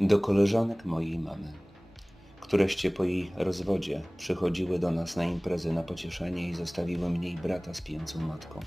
Do koleżanek mojej mamy, któreście po jej rozwodzie przychodziły do nas na imprezy na pocieszenie i zostawiły mnie i brata z pijącą matką.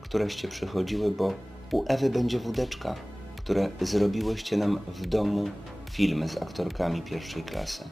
Któreście przychodziły, bo u Ewy będzie wódeczka, które zrobiłyście nam w domu filmy z aktorkami pierwszej klasy.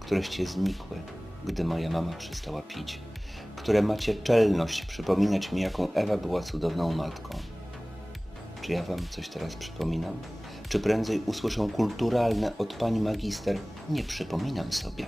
Któreście znikły, gdy moja mama przestała pić. Które macie czelność przypominać mi, jaką Ewa była cudowną matką. Czy ja wam coś teraz przypominam? Czy prędzej usłyszę kulturalne od pani magister? Nie przypominam sobie.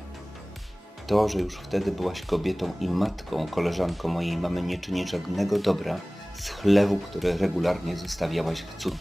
To, że już wtedy byłaś kobietą i matką, koleżanką mojej mamy, nie czyni żadnego dobra z chlewu, który regularnie zostawiałaś w cud.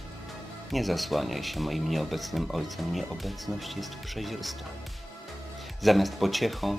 Nie zasłaniaj się moim nieobecnym ojcem. Nieobecność jest przejrzysta. Zamiast pociechą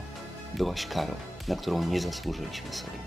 byłaś karą, na którą nie zasłużyliśmy sobie.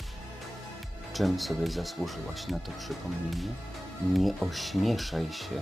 Czym sobie zasłużyłaś na to przypomnienie? Nie ośmieszaj się,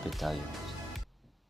proprietário.